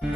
Đô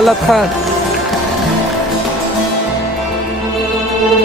Lộc Khang Kan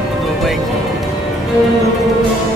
betul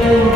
baik.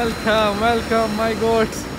Welcome, welcome, my goats.